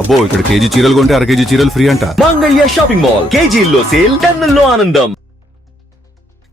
అబ్బో ఇక్కడ కేజీ చీరలు కొంటే అర కేజీ చీరలు ఫ్రీ అంట. Mangalya shopping mall. కేజీల్లో సేల్ టన్నుల్లో ఆనందం.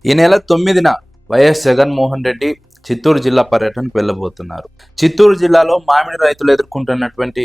ఈ నెల తొమ్మిదిన వైఎస్ జగన్మోహన్ రెడ్డి చిత్తూరు జిల్లా పర్యటనకు వెళ్ళబోతున్నారు. చిత్తూరు జిల్లాలో మామిడి రైతులు ఎదుర్కొంటున్నటువంటి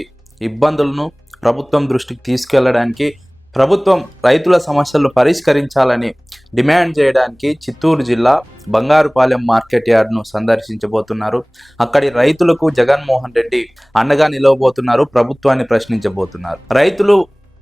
ఇబ్బందులను ప్రభుత్వం దృష్టికి తీసుకెళ్ళడానికి ప్రభుత్వం రైతుల సమస్యలను పరిష్కరించాలని డిమాండ్ చేయడానికి చిత్తూరు జిల్లా బంగారుపాలెం మార్కెట్ యార్డ్ను సందర్శించబోతున్నారు. అక్కడి రైతులకు జగన్మోహన్ రెడ్డి అండగా నిలవబోతున్నారు ప్రభుత్వాన్ని ప్రశ్నించబోతున్నారు. రైతులు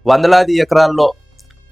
వందలాది ఎకరాల్లో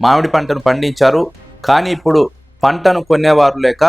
మామిడి పంటను పండించారు. కానీ ఇప్పుడు పంటను కొనేవారు లేక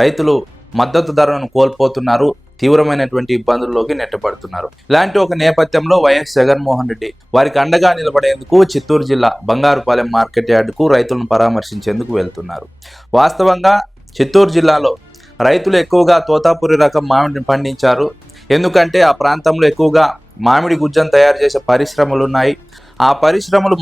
రైతులు మద్దతు ధరను కోల్పోతున్నారు. తీవ్రమైనటువంటి ఇబ్బందుల్లోకి నెట్టబడుతున్నారు. ఇలాంటి ఒక నేపథ్యంలో వైఎస్ జగన్మోహన్ రెడ్డి వారికి అండగా నిలబడేందుకు చిత్తూరు జిల్లా బంగారుపాలెం మార్కెట్ యార్డుకు రైతులను పరామర్శించేందుకు వెళ్తున్నారు. వాస్తవంగా చిత్తూరు జిల్లాలో రైతులు ఎక్కువగా తోతాపురి రకం మామిడిని పండించారు. ఎందుకంటే ఆ ప్రాంతంలో ఎక్కువగా మామిడి గుజ్జను తయారు చేసే పరిశ్రమలు ఉన్నాయి. ఆ పరిశ్రమలు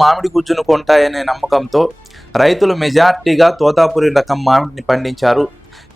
మామిడి గుజ్జును కొంటాయనే నమ్మకంతో రైతులు మెజార్టీగా తోతాపురి రకం మామిడిని పండించారు.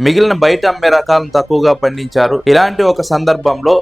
మిగిలిన బయట అమ్మే రకాలను తక్కువగా పండించారు. ఇలాంటి ఒక సందర్భంలో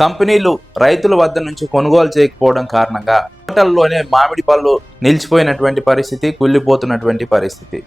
కంపెనీలు రైతుల వద్ద నుంచి కొనుగోలు చేయకపోవడం కారణంగా హోటల్లోనే మామిడి పళ్ళు నిలిచిపోయినటువంటి పరిస్థితి కుళ్ళిపోతున్నటువంటి పరిస్థితి.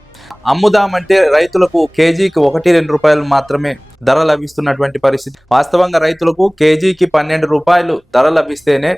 అమ్ముదామంటే రైతులకు కేజీకి ఒకటి రెండు రూపాయలు మాత్రమే ధర లభిస్తున్నటువంటి పరిస్థితి. వాస్తవంగా రైతులకు కేజీకి పన్నెండు రూపాయలు ధర లభిస్తేనే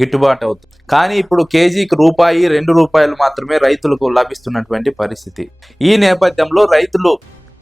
గిట్టుబాటు అవుతుంది. కానీ ఇప్పుడు కేజీకి రూపాయి రెండు రూపాయలు మాత్రమే రైతులకు లభిస్తున్నటువంటి పరిస్థితి. ఈ నేపథ్యంలో రైతులు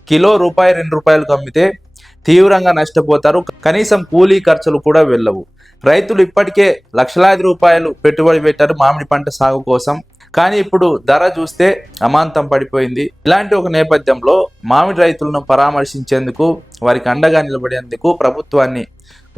కిలో రూపాయి రెండు రూపాయలకు అమ్మితే తీవ్రంగా నష్టపోతారు. కనీసం కూలీ ఖర్చులు కూడా వెళ్ళవు. రైతులు ఇప్పటికే లక్షలాది రూపాయలు పెట్టుబడి పెట్టారు మామిడి పంట సాగు కోసం. కానీ ఇప్పుడు ధర చూస్తే అమాంతం పడిపోయింది. ఇలాంటి ఒక నేపథ్యంలో మామిడి రైతులను పరామర్శించేందుకు వారికి అండగా నిలబడేందుకు ప్రభుత్వాన్ని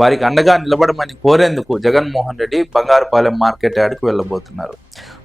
వారికి అండగా నిలబడమని కోరేందుకు జగన్మోహన్ రెడ్డి బంగారుపాలెం మార్కెట్ యార్డ్కి వెళ్ళబోతున్నారు.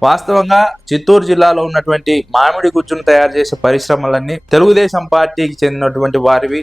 వాస్తవంగా చిత్తూరు జిల్లాలో ఉన్నటువంటి మామిడి గుజ్జును తయారు చేసే పరిశ్రమలన్నీ తెలుగుదేశం పార్టీకి చెందినటువంటి వారివి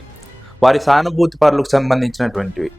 వారి సానుభూతి పరులకు సంబంధించినటువంటివి.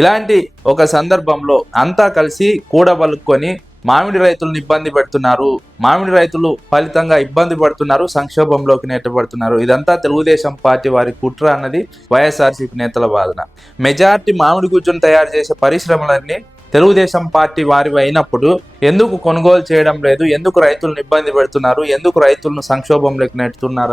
ఇలాంటి ఒక సందర్భంలో అంతా కలిసి కూడబలుక్కొని మామిడి రైతులను ఇబ్బంది పెడుతున్నారు మామిడి రైతులు ఫలితంగా ఇబ్బంది పడుతున్నారు సంక్షోభంలోకి నెట్టబడుతున్నారు. ఇదంతా తెలుగుదేశం పార్టీ వారి కుట్ర అన్నది వైఎస్ఆర్సీపీ నేతల వాదన. మెజార్టీ మామిడి గుజ్జును తయారు చేసే పరిశ్రమలన్నీ తెలుగుదేశం పార్టీ వారివి అయినప్పుడు ఎందుకు కొనుగోలు చేయడం లేదు? ఎందుకు రైతులను ఇబ్బంది పెడుతున్నారు? ఎందుకు రైతులను సంక్షోభంలోకి నెట్టుతున్నారు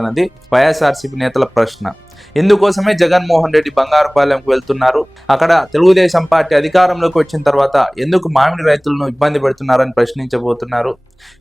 అన్నది వైఎస్ఆర్సీపీ నేతల ప్రశ్న. ఇందుకోసమే జగన్మోహన్ రెడ్డి బంగారుపాలెంకు వెళ్తున్నారు. అక్కడ తెలుగుదేశం పార్టీ అధికారంలోకి వచ్చిన తర్వాత ఎందుకు మామిడి రైతులను ఇబ్బంది పెడుతున్నారని ప్రశ్నించబోతున్నారు.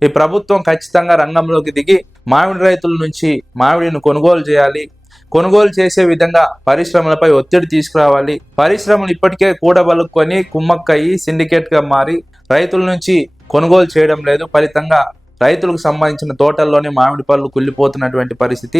ఈ ప్రభుత్వం ఖచ్చితంగా రంగంలోకి దిగి మామిడి రైతుల నుంచి మామిడిని కొనుగోలు చేయాలి. కొనుగోలు చేసే విధంగా పరిశ్రమలపై ఒత్తిడి తీసుకురావాలి. పరిశ్రమలు ఇప్పటికే కూడబలుక్కొని కుమ్మక్కయ్యి సిండికేట్గా మారి రైతుల నుంచి కొనుగోలు చేయడం లేదు. ఫలితంగా రైతులకు సంబంధించిన తోటల్లోనే మామిడి పళ్ళు కుళ్ళిపోతున్నటువంటి పరిస్థితి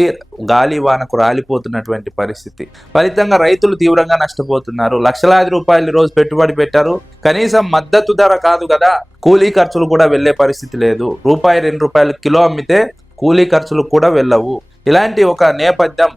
గాలి వానకు రాలిపోతున్నటువంటి పరిస్థితి. ఫలితంగా రైతులు తీవ్రంగా నష్టపోతున్నారు. లక్షలాది రూపాయలు రోజు పెట్టుబడి పెట్టారు. కనీసం మద్దతు ధర కాదు కదా కూలీ ఖర్చులు కూడా వెళ్ళే పరిస్థితి లేదు. రూపాయి రెండు రూపాయలు కిలో అమ్మితే కూలీ ఖర్చులు కూడా వెళ్ళవు. ఇలాంటి ఒక నేపథ్యం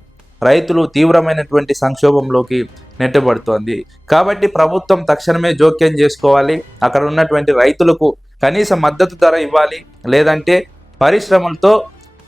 రైతులు తీవ్రమైనటువంటి సంక్షోభంలోకి నెట్టబడుతోంది. కాబట్టి ప్రభుత్వం తక్షణమే జోక్యం చేసుకోవాలి. అక్కడ ఉన్నటువంటి రైతులకు కనీస మద్దతు ధర ఇవ్వాలి. లేదంటే పరిశ్రమలతో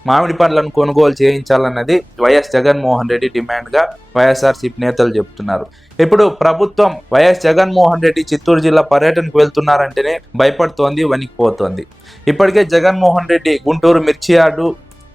మామిడి పండ్లను కొనుగోలు చేయించాలన్నది వైఎస్ జగన్మోహన్ రెడ్డి డిమాండ్గా వైఎస్ఆర్సీపీ నేతలు చెప్తున్నారు. ఇప్పుడు ప్రభుత్వం వైఎస్ జగన్మోహన్ రెడ్డి చిత్తూరు జిల్లా పర్యటనకు వెళ్తున్నారంటేనే భయపడుతోంది వణికిపోతోంది. ఇప్పటికే జగన్మోహన్ రెడ్డి గుంటూరు మిర్చి యార్డు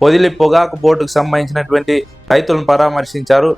పొదిలి పొగాకు బోర్డుకు సంబంధించినటువంటి రైతులను పరామర్శించారు.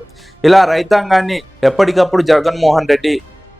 ఇలా రైతాంగాన్ని ఎప్పటికప్పుడు జగన్మోహన్ రెడ్డి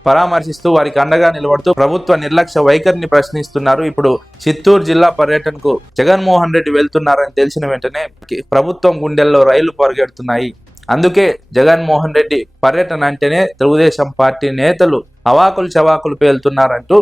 పరామర్శిస్తూ వారికి అండగా నిలబడుతూ ప్రభుత్వ నిర్లక్ష్య వైఖరిని ప్రశ్నిస్తున్నారు. ఇప్పుడు చిత్తూరు జిల్లా పర్యటనకు జగన్మోహన్ రెడ్డి వెళ్తున్నారని తెలిసిన వెంటనే ప్రభుత్వం గుండెల్లో రైళ్ళు పరిగెడుతున్నాయి. అందుకే జగన్మోహన్ రెడ్డి పర్యటన అంటేనే తెలుగుదేశం పార్టీ నేతలు అవాకులు చవాకులు పేలుతున్నారంటూ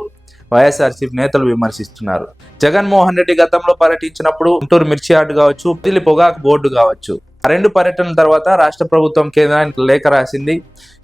వైఎస్ఆర్సీపీ నేతలు విమర్శిస్తున్నారు. జగన్మోహన్ రెడ్డి గతంలో పర్యటించినప్పుడు గుంటూరు మిర్చి యార్డు కావచ్చు పిల్లి పొగాకు బోర్డు కావచ్చు. ఆ రెండు పర్యటనల తర్వాత రాష్ట్ర ప్రభుత్వం కేంద్రానికి లేఖ రాసింది.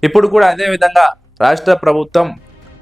ఇప్పుడు కూడా అదే విధంగా రాష్ట్ర ప్రభుత్వం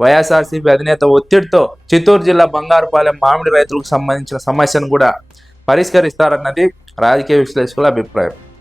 వైఎస్ఆర్సీపీ అధినేత ఒత్తిడితో చిత్తూరు జిల్లా బంగారుపాలెం మామిడి రైతులకు సంబంధించిన సమస్యను కూడా పరిష్కరిస్తారన్నది రాజకీయ విశ్లేషకుల అభిప్రాయం.